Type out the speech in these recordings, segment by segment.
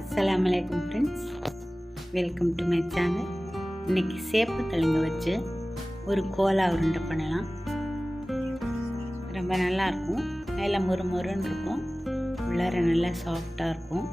அஸ்லாம் வலைக்கம் friends welcome to my channel சேப்பு சேப்பக்கிழங்கு வச்சு ஒரு கோலா உருண்டை பண்ணலாம். ரொம்ப நல்லாயிருக்கும் மேலே மொறு மொறுன்னு இருக்கும். உள்ளார நல்லா சாஃப்டாக இருக்கும்.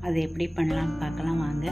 அது எப்படி பண்ணலாம் பார்க்கலாம் வாங்க.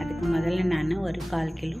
அதுக்கு முதல்ல நான் ஒரு கால் கிலோ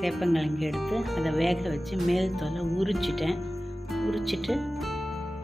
சேப்பங்கிழங்கு எடுத்து அதை வேக வச்சு மேல் தோலை உரிச்சிட்டேன். உரிச்சிட்டு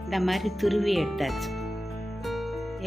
இந்த மாதிரி துருவி எடுத்தாச்சு.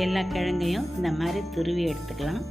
எல்லா கிழங்கையும் இந்த மாதிரி துருவி எடுத்துக்கலாம்.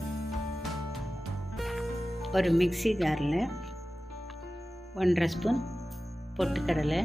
ஒரு மிக்ஸி ஜாரில் ஒன்றரை ஸ்பூன் பொட்டுக்கடலை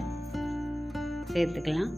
சேர்த்துக்கலாம்.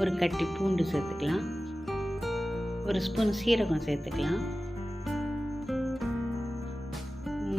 ஒரு கட்டி பூண்டு சேர்த்துக்கலாம். ஒரு ஸ்பூன் சீரகம் சேர்த்துக்கலாம்.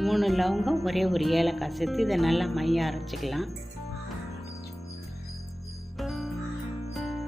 மூணு லவங்கம் ஒரே ஒரு ஏலக்காய் சேர்த்து இதை நல்லா மைய அரைச்சிக்கலாம்.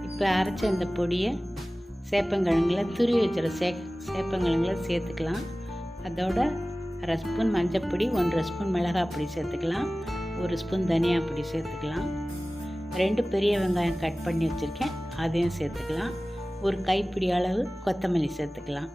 இப்போ அரைச்ச இந்த பொடியை சேப்பங்கிழங்குல துருவி வச்சுற சே சேப்பங்கிழங்குல சேர்த்துக்கலாம். அதோட அரை ஸ்பூன் மஞ்சப்பொடி ஒன்றரை ஸ்பூன் மிளகாய் பொடி சேர்த்துக்கலாம். ஒரு ஸ்பூன் தனியா பொடி சேர்த்துக்கலாம். ரெண்டு பெரிய வெங்காயம் கட் பண்ணி வச்சுருக்கேன் அதையும் சேர்த்துக்கலாம். ஒரு கைப்பிடி அளவு கொத்தமல்லி சேர்த்துக்கலாம்.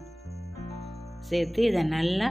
சேர்த்து இதை நல்லா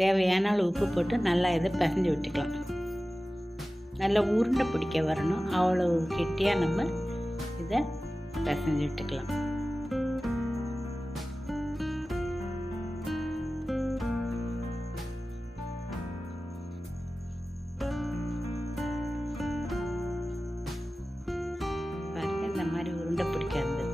தேவையான அளவு உப்பு போட்டு நல்லா இதை பிசைஞ்சு விட்டுக்கலாம். நல்லா உருண்டை பிடிக்க வரணும். அவ்வளோ கெட்டியாக நம்ம இதை பிசைஞ்சு விட்டுக்கலாம்.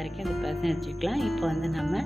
வரைக்கும் அது பிசைஞ்சு வச்சுக்கலாம் இப்போ வந்து நம்ம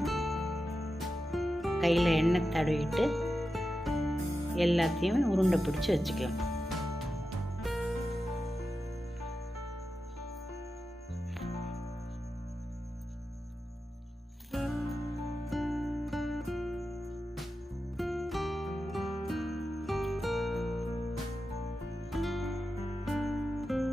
கையில் எண்ணெய் தடவிட்டு எல்லாத்தையும் உருண்டை பிடிச்சி வச்சுக்கலாம்.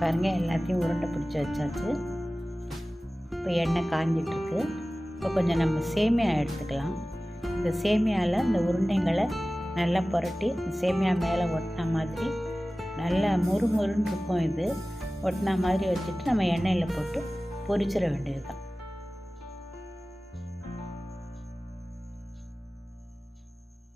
பாருங்கள் எல்லாத்தையும் உருண்டை பிடிச்சி வச்சாச்சு. இப்போ எண்ணெய் காஞ்சிட்ருக்கு. இப்போ கொஞ்சம் நம்ம சேமியா எடுத்துக்கலாம். இந்த சேமியாவில் இந்த உருண்டைங்களை நல்லா புரட்டி சேமியா மேலே ஒட்டின மாதிரி நல்லா முறுமுறுன்னு இருக்கும் இது. ஒட்டின மாதிரி வச்சுட்டு நம்ம எண்ணெயில் போட்டு பொரிச்சிட வேண்டியது தான்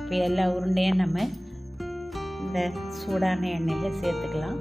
இப்போ எல்லா உருண்டையும் நம்ம இந்த சூடான எண்ணெயில் சேர்த்துக்கலாம்.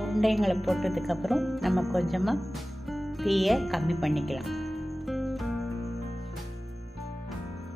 உருண்டைங்களை போட்டதுக்கப்புறம் நம்ம கொஞ்சமாக தீயை கம்மி பண்ணிக்கலாம்.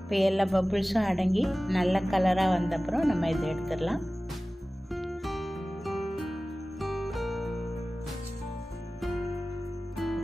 இப்போ எல்லா பப்புள்ஸும் அடங்கி நல்ல கலராக வந்தப்புறம் நம்ம இதை எடுத்துடலாம்.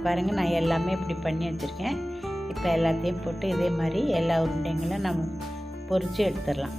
பாருங்கள் நான் எல்லாமே இப்படி பண்ணி வச்சுருக்கேன். இப்போ எல்லாத்தையும் போட்டு இதே மாதிரி எல்லா உருண்டைங்களும் நம்ம பொரித்து எடுத்துடலாம்.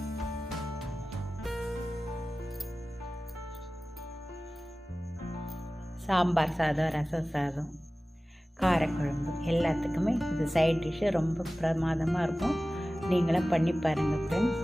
சாம்பார் சாதம் ரசம் சாதம் காரக்குழம்பு எல்லாத்துக்குமே இது சைட் டிஷ்ஷு ரொம்ப பிரமாதமாக இருக்கும். நீங்களும் பண்ணி பாருங்கள் ஃப்ரெண்ட்ஸ்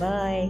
பாய்